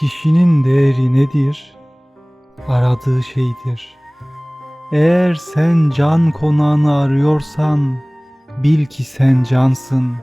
Kişinin değeri nedir? Aradığı şeydir. Eğer sen can konağını arıyorsan bil ki sen cansın.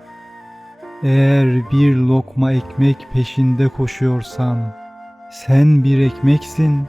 Eğer bir lokma ekmek peşinde koşuyorsan sen bir ekmeksin.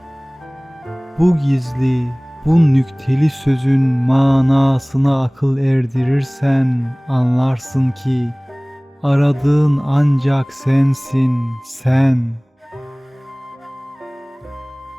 Bu gizli, bu nükteli sözün manasına akıl erdirirsen anlarsın ki aradığın ancak sensin, sen.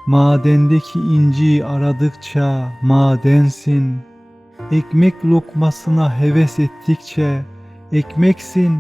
Madendeki inci aradıkça madensin. Ekmek lokmasına heves ettikçe ekmeksin.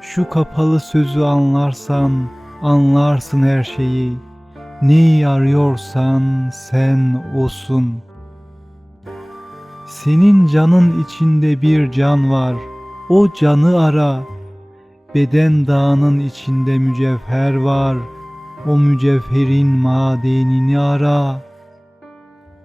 Şu kapalı sözü anlarsan anlarsın her şeyi. Neyi arıyorsan sen olsun. Senin canın içinde bir can var. O canı ara. Beden dağının içinde mücevher var. O mücevherin madenini ara.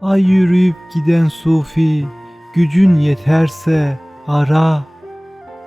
Ay yürüyüp giden sufi, gücün yeterse ara.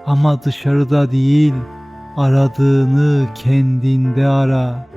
Ama dışarıda değil, aradığını kendinde ara.''